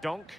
Donk.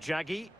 Jaggy.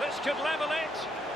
This could level it.